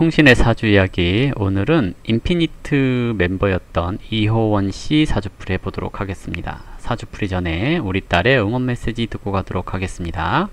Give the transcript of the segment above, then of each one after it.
풍신의 사주 이야기 오늘은 인피니트 멤버였던 이호원 씨 사주풀이 해보도록 하겠습니다. 사주풀이 전에 우리 딸의 응원 메시지 듣고 가도록 하겠습니다.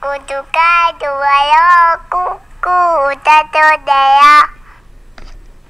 구독과 좋아요 꾹꾹 눌러주세요.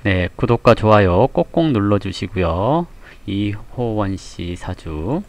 네, 구독과 좋아요 꼭꼭 눌러주시고요. 이호원 씨 사주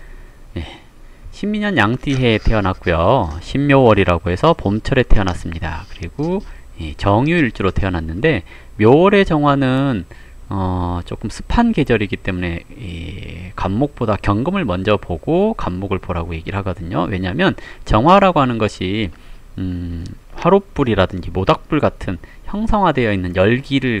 네, 신민년 양띠해에 태어났고요. 신묘월이라고 해서 봄철에 태어났습니다. 그리고 이 정유일주로 태어났는데 묘월의 정화는 어, 조금 습한 계절이기 때문에 이 간목보다 경금을 먼저 보고 간목을 보라고 얘기를 하거든요. 왜냐하면 정화라고 하는 것이 음, 화롯불이라든지 모닥불 같은 형성화되어 있는 열기를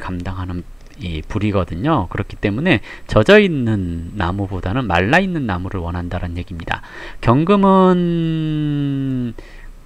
감당하는 이 불이거든요. 그렇기 때문에 젖어 있는 나무보다는 말라 있는 나무를 원한다는 얘기입니다. 경금은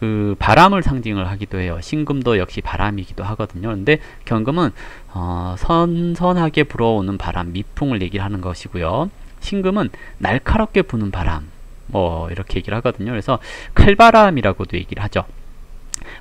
그 바람을 상징을 하기도 해요. 신금도 역시 바람이기도 하거든요. 근데 경금은 어, 선선하게 불어오는 바람, 미풍을 얘기를 하는 것이고요. 신금은 날카롭게 부는 바람, 뭐 이렇게 얘기를 하거든요. 그래서 칼바람이라고도 얘기를 하죠.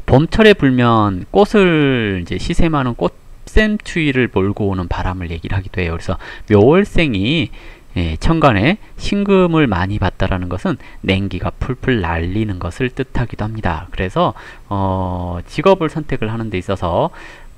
봄철에 불면 꽃을 이제 시샘하는 꽃샘추위를 몰고 오는 바람을 얘기를 하기도 해요. 그래서 묘월생이 예, 천간에 신금을 많이 받다라는 것은 냉기가 풀풀 날리는 것을 뜻하기도 합니다. 그래서 어, 직업을 선택을 하는 데 있어서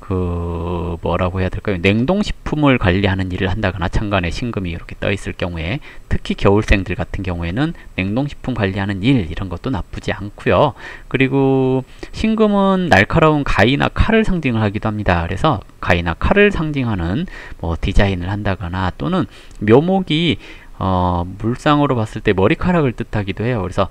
그 뭐라고 해야 될까요? 냉동식품을 관리하는 일을 한다거나 천간에 신금이 이렇게 떠 있을 경우에 특히 겨울생들 같은 경우에는 냉동식품 관리하는 일 이런 것도 나쁘지 않고요. 그리고 신금은 날카로운 가위나 칼을 상징을 하기도 합니다. 그래서 가위나 칼을 상징하는 뭐 디자인을 한다거나 또는 묘목이 어, 물상으로 봤을 때 머리카락을 뜻하기도 해요. 그래서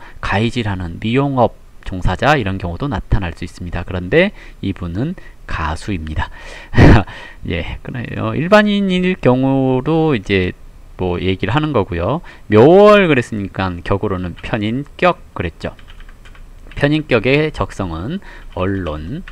가위질하는 미용업 종사자 이런 경우도 나타날 수 있습니다. 그런데 이분은 가수입니다. 예, 그래요. 일반인일 경우도 이제 뭐 얘기를 하는 거고요. 묘월 그랬으니까 격으로는 편인격 그랬죠. 편인격의 적성은 언론,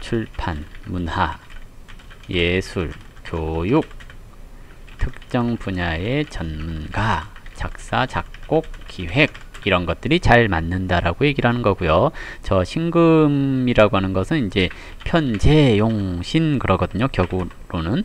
출판, 문화, 예술, 교육, 특정 분야의 전문가, 작사, 작곡, 기획, 이런 것들이 잘 맞는다라고 얘기를 하는 거고요. 저 신금이라고 하는 것은 이제 편재, 용신 그러거든요. 격으로는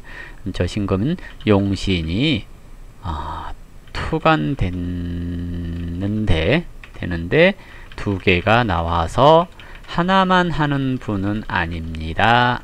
저 신금은 용신이 아, 투간됐는데 되는데 두 개가 나와서 하나만 하는 분은 아닙니다.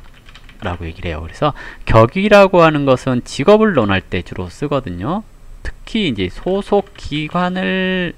라고 얘기를 해요. 그래서 격이라고 하는 것은 직업을 논할 때 주로 쓰거든요. 특히 이제 소속 기관을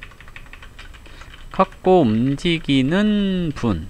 갖고 움직이는 분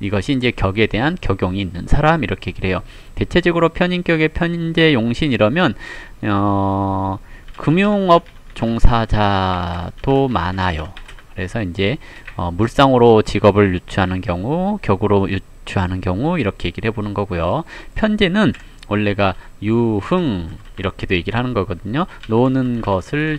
이것이 이제 격에 대한 격용이 있는 사람 이렇게 얘기를 해요. 대체적으로 편인격의 편인제 용신 이러면 어, 금융업 종사자도 많아요. 그래서 이제 어, 물상으로 직업을 유추하는 경우, 격으로 유추하는 경우 이렇게 얘기를 해보는 거고요. 편제는 원래가 유흥 이렇게도 얘기를 하는 거거든요. 노는 것을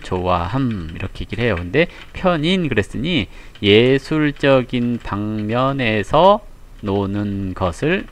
좋아함 이렇게 얘기를 해요. 근데 편인 그랬으니 예술적인 방면에서 노는 것을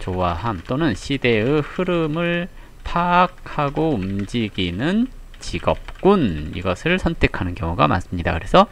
좋아함 또는 시대의 흐름을 파악하고 움직이는 직업군 이것을 선택하는 경우가 많습니다. 그래서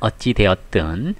어찌 되었든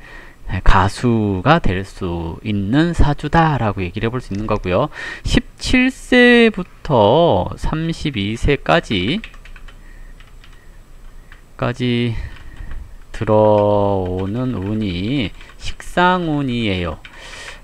가수가 될 수 있는 사주다라고 얘기를 해볼 수 있는 거고요. 17세부터 32세까지 까지 들어오는 운이 식상운이에요.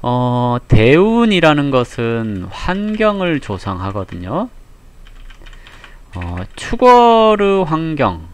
어, 대운이라는 것은 환경을 조성하거든요. 어, 추거르 환경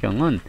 경은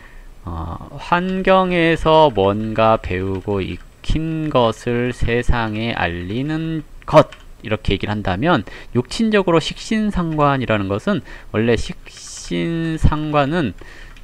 어, 환경에서 뭔가 배우고 익힌 것을 세상에 알리는 것 이렇게 얘기를 한다면 육친적으로 식신상관이라는 것은 원래 식신상관은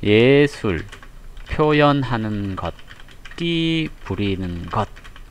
예술, 표현하는 것, 끼 부리는 것,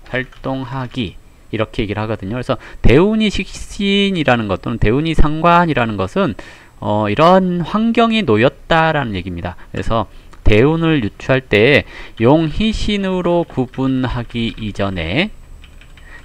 활동하기 이렇게 얘기를 하거든요. 그래서 대운이 식신이라는 것 또는 대운이 상관이라는 것은 어, 이런 환경이 놓였다라는 얘기입니다. 그래서 대운을 유추할 때 용희신으로 구분하기 이전에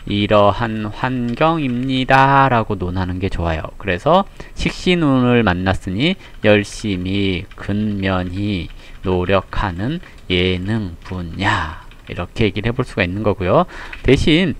이러한 환경입니다 라고 논하는 게 좋아요 그래서 식신운을 만났으니 열심히 근면히 노력하는 예능 분야 이렇게 얘기를 해볼 수가 있는 거고요. 대신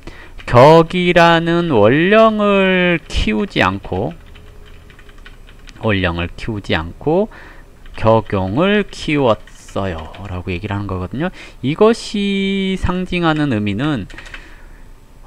격이라는 원령을 키우지 않고 원령을 키우지 않고 격용을 키웠 어요 라고 얘기를 하는 거거든요 이것이 상징하는 의미는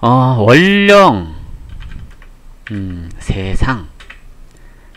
어, 원령 음, 세상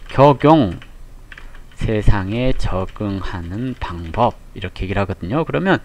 격용 세상에 적응하는 방법 이렇게 얘기를 하거든요 그러면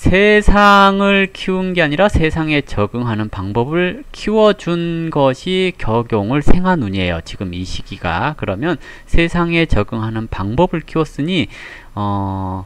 세상을 키운 게 아니라 세상에 적응하는 방법을 키워준 것이 격용을 생한운이에요. 지금 이 시기가. 그러면 세상에 적응하는 방법을 키웠으니 어,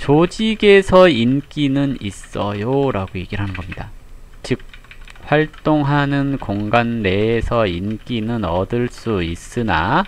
조직에서 인기는 있어요 라고 얘기를 하는 겁니다. 즉 활동하는 공간 내에서 인기는 얻을 수 있으나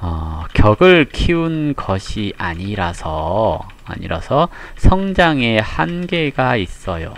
어, 격을 키운 것이 아니라서 아니라서 성장의 한계가 있어요.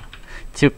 즉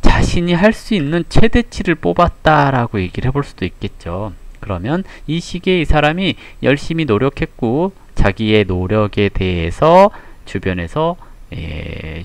자신이 할 수 있는 최대치를 뽑았다라고 얘기를 해볼 수도 있겠죠. 그러면 이 시기에 이 사람이 열심히 노력했고 자기의 노력에 대해서 주변에서 예,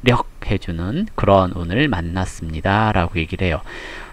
조력해주는 그런 운을 만났습니다. 라고 얘기를 해요.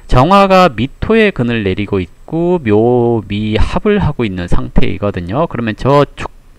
정화가 미토의 근을 내리고 있고 묘미 합을 하고 있는 상태이거든요. 그러면 저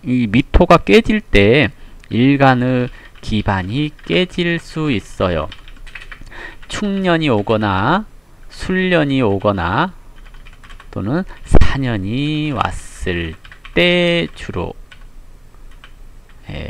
미토가 깨질 때 일간의 기반이 깨질 수 있어요. 축년이 오거나 술년이 오거나 또는 사년이 왔을 때 주로 예,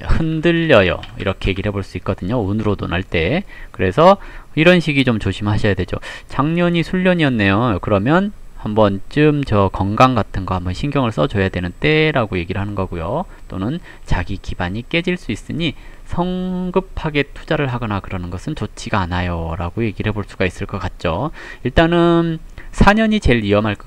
흔들려요. 이렇게 얘기를 해볼 수 있거든요. 운으로 돈할 때. 그래서 이런 시기 좀 조심하셔야 되죠. 작년이 술년이었네요. 그러면 한 번쯤 저 건강 같은 거 한번 신경을 써줘야 되는 때라고 얘기를 하는 거고요. 또는 자기 기반이 깨질 수 있으니 성급하게 투자를 하거나 그러는 것은 좋지가 않아요. 라고 얘기를 해볼 수가 있을 것 같죠. 일단은 4년이 제일 위험할 것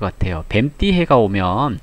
같아요. 뱀띠 해가 오면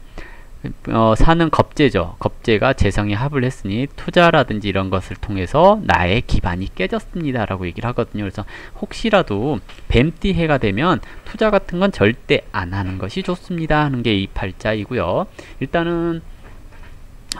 어, 사는 겁재죠. 겁재가 재성이 합을 했으니 투자라든지 이런 것을 통해서 나의 기반이 깨졌습니다. 라고 얘기를 하거든요. 그래서 혹시라도 뱀띠 해가 되면 투자 같은 건 절대 안 하는 것이 좋습니다. 하는 게 이 팔자이고요. 일단은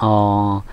어,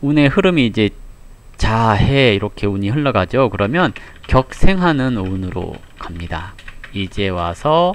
운의 흐름이 이제 자해 이렇게 운이 흘러가죠. 그러면 격생하는 운으로 갑니다. 이제 와서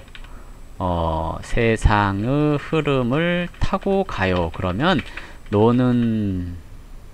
어, 세상의 흐름을 타고 가요. 그러면 노는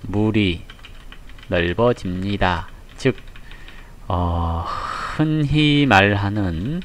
물이 넓어집니다. 즉, 어, 흔히 말하는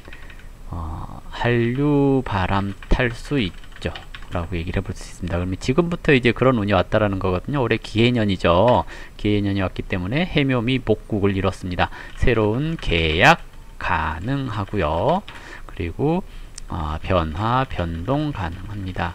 어, 한류 바람 탈 수 있죠. 라고 얘기를 해볼 수 있습니다. 그러면 지금부터 이제 그런 운이 왔다라는 거거든요. 올해 기해년이죠. 기해년이 왔기 때문에 해묘미 복국을 이뤘습니다. 새로운 계약 가능하고요. 그리고 어, 변화, 변동 가능합니다.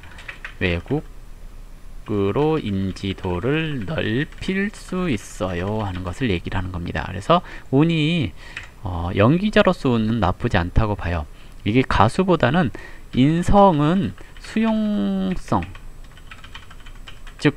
외국으로 인지도를 넓힐 수 있어요 하는 것을 얘기를 하는 겁니다. 그래서 운이 어, 연기자로서 운은 나쁘지 않다고 봐요. 이게 가수보다는 인성은 수용성 즉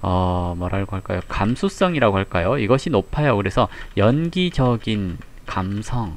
어, 뭐라고 할까요? 감수성이라고 할까요? 이것이 높아요. 그래서 연기적인 감성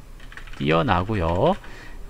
뛰어나고요.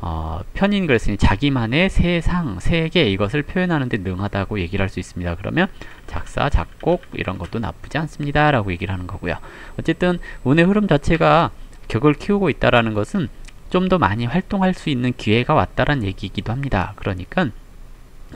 어, 편인 그랬으니 자기만의 세상, 세계 이것을 표현하는 데 능하다고 얘기를 할 수 있습니다. 그러면 작사, 작곡 이런 것도 나쁘지 않습니다. 라고 얘기를 하는 거고요. 어쨌든 운의 흐름 자체가 격을 키우고 있다라는 것은 좀 더 많이 활동할 수 있는 기회가 왔다는 얘기이기도 합니다. 그러니까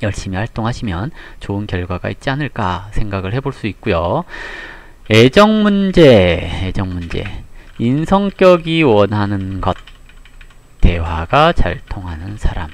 열심히 활동하시면 좋은 결과가 있지 않을까 생각을 해볼 수 있고요. 애정 문제, 애정 문제. 인성격이 원하는 것 대화가 잘 통하는 사람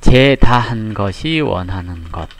제다한 것이 원하는 것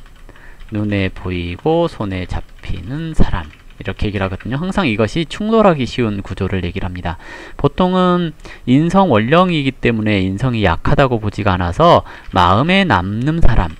눈에 보이고 손에 잡히는 사람 이렇게 얘기를 하거든요. 항상 이것이 충돌하기 쉬운 구조를 얘기를 합니다. 보통은 인성 원령이기 때문에 인성이 약하다고 보지가 않아서 마음에 남는 사람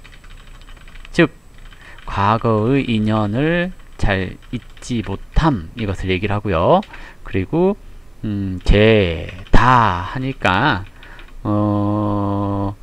즉 과거의 인연을 잘 잊지 못함 이것을 얘기를 하고요. 그리고 음, 제, 다 하니까, 어,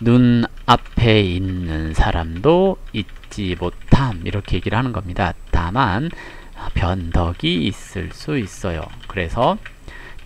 눈 앞에 있는 사람도 잊지 못함. 이렇게 얘기를 하는 겁니다. 다만, 변덕이 있을 수 있어요. 그래서,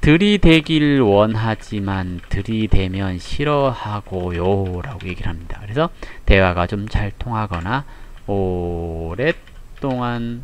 들이대길 원하지만 들이대면 싫어하고요. 라고 얘기를 합니다. 그래서, 대화가 좀 잘 통하거나, 오랫 오랫동안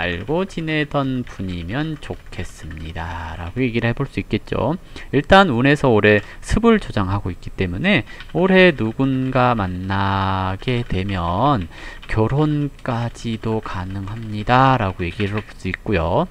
알고 지내던 분이면 좋겠습니다. 라고 얘기를 해볼 수 있겠죠. 일단 운에서 올해 습을 조장하고 있기 때문에 올해 누군가 만나게 되면 결혼까지도 가능합니다. 라고 얘기를 할 수 있고요.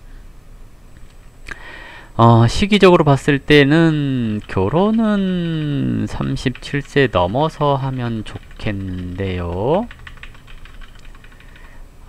어, 시기적으로 봤을 때는 결혼은 37세 넘어서 하면 좋겠는데요.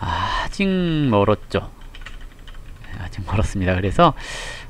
아직 멀었죠. 네, 아직 멀었습니다. 그래서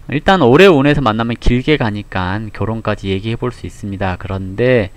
일단 올해 운에서 만나면 길게 가니까 결혼까지 얘기해 볼 수 있습니다. 그런데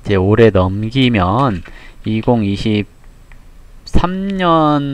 이제 올해 넘기면 2023년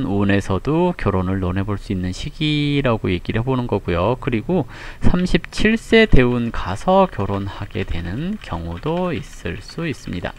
운에서도 결혼을 논해 볼 수 있는 시기라고 얘기를 해보는 거고요. 그리고 37세 대운 가서 결혼하게 되는 경우도 있을 수 있습니다.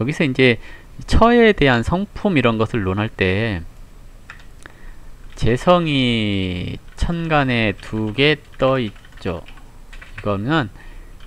여기서 이제 처에 대한 성품 이런 것을 논할 때 재성이 천간에 두 개 떠 있죠. 이거는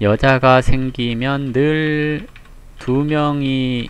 여자가 생기면 늘 두 명이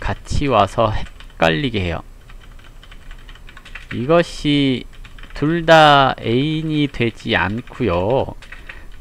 같이 와서 헷갈리게 해요. 이것이 둘 다 애인이 되지 않고요.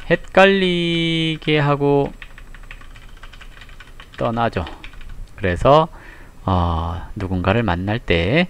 헷갈리게 하고 떠나죠. 그래서 어, 누군가를 만날 때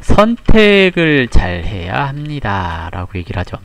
선택을 잘 해야 합니다. 라고 얘기를 하죠.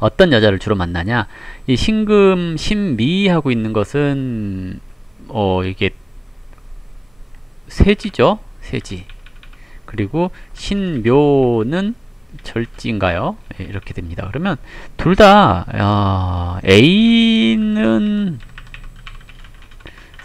어떤 여자를 주로 만나냐? 이 신금, 신미하고 있는 것은, 어, 이게, 세지죠? 세지. 그리고 신묘는 절지인가요? 예, 이렇게 됩니다. 그러면, 둘 다, 어, A는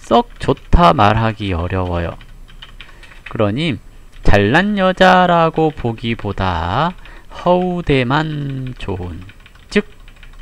썩 좋다 말하기 어려워요. 그러니, 잘난 여자라고 보기보다 허우대만 좋은 즉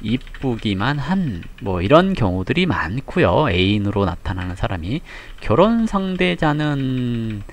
이쁘기만 한 뭐 이런 경우들이 많고요. 애인으로 나타나는 사람이 결혼 상대자는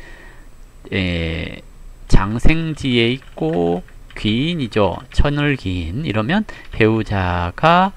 에, 장생지에 있고 귀인이죠. 천을귀인 이러면 배우자가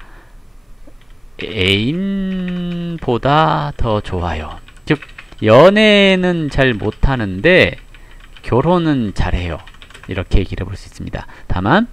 애인보다 더 좋아요. 즉 연애는 잘 못하는데 결혼은 잘해요. 이렇게 얘기를 해볼 수 있습니다. 다만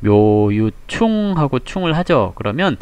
묘유충하고 충을 하죠. 그러면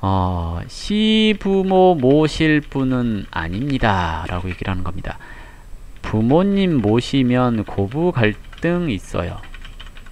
어, 시부모 모실 분은 아닙니다. 라고 얘기를 하는 겁니다. 부모님 모시면 고부 갈등 있어요.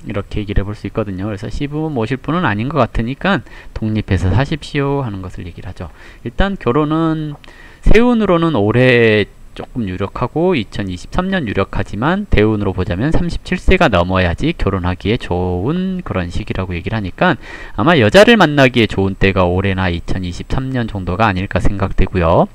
이렇게 얘기를 해볼 수 있거든요. 그래서 시부모 모실 분은 아닌 것 같으니까 독립해서 사십시오 하는 것을 얘기를 하죠. 일단 결혼은 세운으로는 올해 조금 유력하고 2023년 유력하지만 대운으로 보자면 37세가 넘어야지 결혼하기에 좋은 그런 시기라고 얘기를 하니까 아마 여자를 만나기에 좋은 때가 올해나 2023년 정도가 아닐까 생각되고요.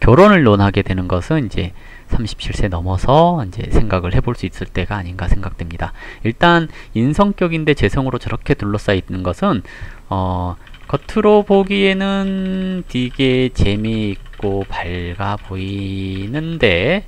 결혼을 논하게 되는 것은 이제 37세 넘어서 이제 생각을 해볼 수 있을 때가 아닌가 생각됩니다. 일단 인성격인데 재성으로 저렇게 둘러싸여 있는 것은 어 겉으로 보기에는 되게 재미있고 밝아 보이는데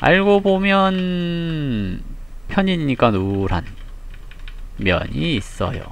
알고 보면 편인이니까 우울한 면이 있어요.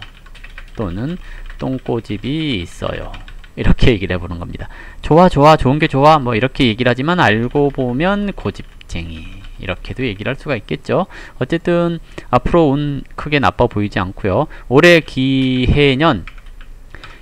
또는 똥꼬집이 있어요. 이렇게 얘기를 해보는 겁니다. 좋아 좋아 좋은 게 좋아 뭐 이렇게 얘기를 하지만 알고 보면 고집쟁이 이렇게도 얘기를 할 수가 있겠죠. 어쨌든 앞으로 운 크게 나빠 보이지 않고요. 올해 기해년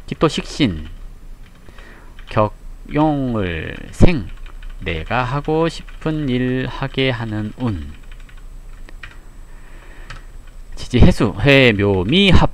기토 식신 격용을 생 내가 하고 싶은 일 하게 하는 운 지지 해수 해묘미 합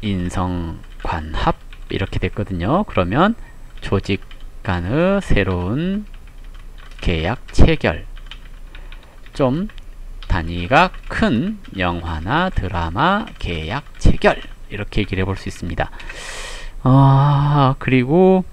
인성 관합 이렇게 됐거든요. 그러면 조직 간의 새로운 계약 체결 좀 단위가 큰 영화나 드라마 계약 체결 이렇게 얘기를 해볼 수 있습니다. 아 그리고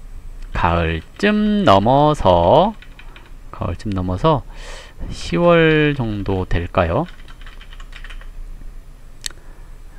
가을쯤 넘어서 가을쯤 넘어서 10월 정도 될까요?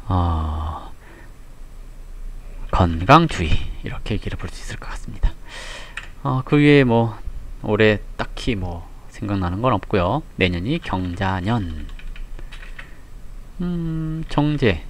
어, 건강주의 이렇게 얘기를 볼 수 있을 것 같습니다. 어, 그 외에 뭐 올해 딱히 뭐 생각나는 건 없고요. 내년이 경자년 음, 정제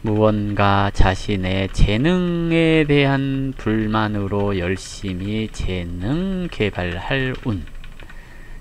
무언가 자신의 재능에 대한 불만으로 열심히 재능 개발할 운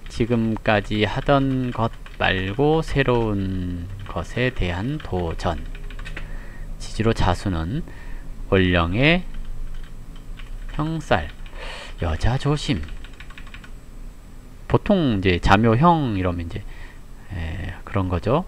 지금까지 하던 것 말고 새로운 것에 대한 도전. 지지로 자수는 월령의 형살, 여자 조심. 보통 이제 자묘형 이러면 이제 에, 그런 거죠.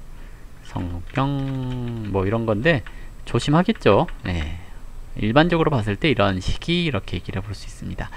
성병 뭐 이런 건데 조심하겠죠. 네. 일반적으로 봤을 때 이런 시기 이렇게 얘기를 해볼 수 있습니다.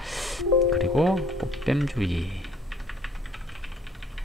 그리고 꽃뱀주의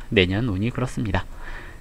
내년 운이 그렇습니다.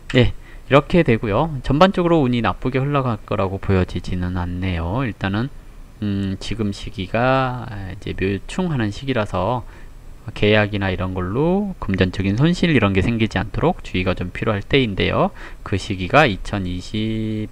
네, 이렇게 되고요. 전반적으로 운이 나쁘게 흘러갈 거라고 보여지지는 않네요. 일단은 음, 지금 시기가 이제 묘충하는 시기라서 계약이나 이런 걸로 금전적인 손실 이런 게 생기지 않도록 주의가 좀 필요할 때인데요. 그 시기가 2025년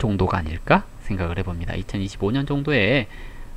정도가 아닐까 생각을 해봅니다. 2025년 정도에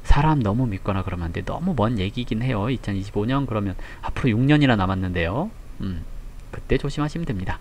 사람 너무 믿거나 그러면 안 돼. 너무 먼 얘기긴 해요. 2025년 그러면 앞으로 6년이나 남았는데요. 음, 그때 조심하시면 됩니다.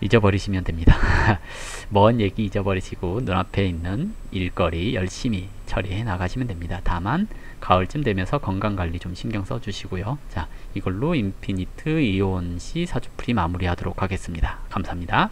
네, 잊어버리시면 됩니다. 먼 얘기 잊어버리시고 눈앞에 있는 일거리 열심히 처리해 나가시면 됩니다. 다만 가을쯤 되면서 건강관리 좀 신경 써주시고요. 자, 이걸로 인피니트 이온 C 사주풀이 마무리하도록 하겠습니다. 감사합니다.